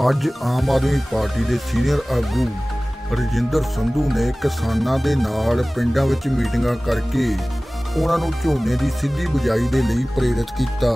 ਅੱਜ ਆਮ ਆਦਮੀ ਪਾਰਟੀ ਦੇ ਸੀਨੀਅਰ ਆਗੂ ਰਜਿੰਦਰ ਸੰਧੂ ਨੇ ਕਿਸਾਨਾਂ ਦੇ ਨਾਲ ਪਿੰਡਾਂ ਵਿੱਚ ਮੀਟਿੰਗਾਂ ਕਰਕੇ ਉਹਨਾਂ ਨੂੰ ਝੋਨੇ ਦੀ ਸਿੱਧੀ ਬੁਝਾਈ ਦੇ ਲਈ ਪ੍ਰੇਰਿਤ ਕੀਤਾ।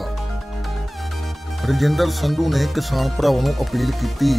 ਰਜਿੰਦਰ ਸੰਧੂ ਨੇ ਕਿਸਾਨ ਭਰਾਵਾਂ ਨੂੰ ਅਪੀਲ ਕੀਤੀ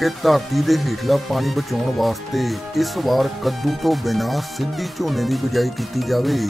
ਕਿ ਧਰਤੀ ਦੇ ਹੇਠਲਾ ਪਾਣੀ ਬਚਾਉਣ ਵਾਸਤੇ ਇਸ ਵਾਰ ਕੱਦੂ ਤੋਂ ਬਿਨਾਂ ਸਿੱਧੀ ਝੋਨੇ ਦੀ ਬੁਝਾਈ ਕੀਤੀ ਜਾਵੇ।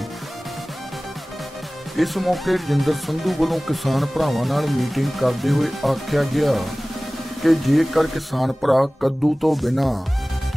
ਇਸ ਮੌਕੇ ਰਜਿੰਦਰ ਸੰਧੂ ਵੱਲੋਂ ਕਿਸਾਨ ਭਰਾਵਾਂ ਨਾਲ ਮੀਟਿੰਗ ਕਰਦੇ ਹੋਏ ਆਖਿਆ ਗਿਆ ਕਿ ਜੇਕਰ ਕਿਸਾਨ ਭਰਾ ਕੱਦੂ ਤੋਂ ਬਿਨਾਂ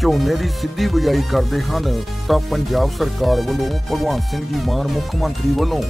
ਝੋਨੇ ਦੀ ਸਿੱਧੀ ਬਿਜਾਈ ਕਰਦੇ ਹਨ ਤਾਂ ਪੰਜਾਬ ਸਰਕਾਰ ਵੱਲੋਂ ਭਗਵੰਤ ਸਿੰਘ ਜੀ ਮਾਨ ਮੁੱਖ ਮੰਤਰੀ ਵੱਲੋਂ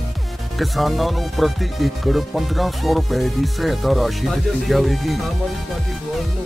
ਕਿਸਾਨਾਂ ਨੂੰ ਪ੍ਰਤੀ ਏਕੜ 1500 ਰੁਪਏ ਦੀ ਸਹਾਇਤਾ ਰਾਸ਼ੀ ਦਿੱਤੀ ਜਾਵੇਗੀ। ਆਮ ਆਦਮੀ ਪਾਰਟੀ ਬੋਰਡ ਨੂੰ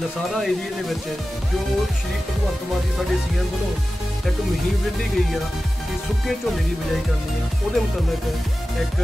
ਲਸਾਰਾ ਏਰੀਆ ਦੇ ਵਿੱਚ ਜੋ ਸ਼੍ਰੀ ਭਗਵੰਤ ਮਾਨ ਜੀ ਸਾਡੇ ਸੀਐਮ ਵੱਲੋਂ ਇੱਕ ਮੁਹਿੰਮ ਵਿੱਢੀ ਗਈ ਆ ਕਿ ਸੁੱਕੇ ਝੋਨੇ ਦੀ ਬਿਜਾਈ ਕਰਨੀ ਆ। ਉਹਦੇ ਮੁਤਲਕ ਇੱਕ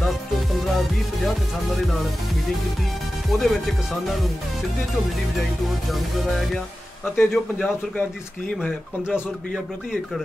10 ਤੋਂ 15 20 50 ਕਿਸਾਨਾਂ ਦੇ ਨਾਲ ਮੀਟਿੰਗ ਕੀਤੀ। ਉਹਦੇ ਵਿੱਚ ਕਿਸਾਨਾਂ ਨੂੰ ਸਿੱਧੇ ਝੋਨੇ ਦੀ ਬਿਜਾਈ ਤੋਂ ਜਾਣੂ ਕਰਵਾਇਆ ਗਿਆ ਅਤੇ ਜੋ ਪੰਜਾਬ ਸਰਕਾਰ ਦੀ ਸਕੀਮ ਹੈ 1500 ਰੁਪਈਆ ਪ੍ਰਤੀ ਏਕੜ,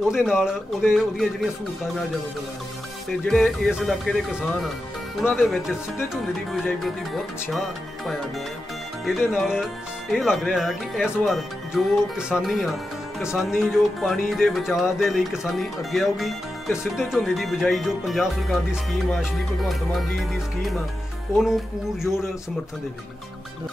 ਉਹਦੇ ਨਾਲ ਉਹਦੇ, ਉਹਦੀਆਂ ਜਿਹੜੀਆਂ ਸਹੂਲਤਾਂ ਨਾਲ ਜਾਣੂ ਕਰਵਾਇਆ ਗਿਆ। ਤੇ ਜਿਹੜੇ ਇਸ ਇਲਾਕੇ ਦੇ ਕਿਸਾਨ ਆ, ਉਹਨਾਂ ਦੇ ਵਿੱਚ ਸਿੱਧੇ ਝੋਨੇ ਦੀ ਬਿਜਾਈ ਪ੍ਰਤੀ ਬਹੁਤ ਉਤਸ਼ਾਹ ਪਾਇਆ ਗਿਆ ਹੈ। ਇਹਦੇ ਨਾਲ ਇਹ ਲੱਗ ਰਿਹਾ ਹੈ ਕਿ ਇਸ ਵਾਰ ਜੋ ਕਿਸਾਨੀ ਆ ਕਿਸਾਨੀ ਜੋ ਪਾਣੀ ਦੇ ਬਚਾਅ ਦੇ ਲਈ ਕਿਸਾਨੀ ਅੱਗੇ ਆਊਗੀ ਤੇ ਸਿੱਧੇ ਝੋਨੇ ਦੀ ਬਿਜਾਈ ਜੋ ਪੰਜਾਬ ਸਰਕਾਰ ਦੀ ਸਕੀਮ ਆ, ਸ਼੍ਰੀ ਭਗਵੰਤ ਮਾਨ ਜੀ ਦੀ ਸਕੀਮ ਆ, ਉਹਨੂੰ ਪੂਰਜੋਰ ਸਮਰਥਨ ਦੇਵੇਗੀ।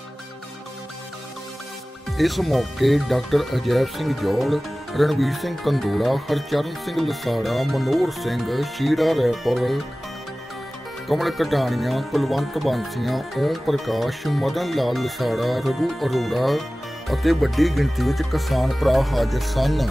ਇਸ ਮੌਕੇ ਡਾਕਟਰ ਅਜੈਬ ਸਿੰਘ ਜੋਲ, ਰਣਵੀਰ ਸਿੰਘ ਕੰਦੋੜਾ ਹਰਚਰਨ ਸਿੰਘ ਲਸਾੜਾ, ਮਨੋਹਰ ਸਿੰਘ, ਸ਼ੀਰਾ ਰੈਪਰ, ਕਮਲ ਕਟਾਣੀਆਂ, ਕੁਲਵੰਤ ਬਾਂਸੀਆਂ, ਓਮ ਪ੍ਰਕਾਸ਼, ਮਦਨ ਲਾਲ ਲਸਾੜਾ, ਰਘੂ ਅਰੋੜਾ ਅਤੇ ਵੱਡੀ ਗਿਣਤੀ ਵਿੱਚ ਕਿਸਾਨ ਭਰਾ ਹਾਜ਼ਰ ਸਨ।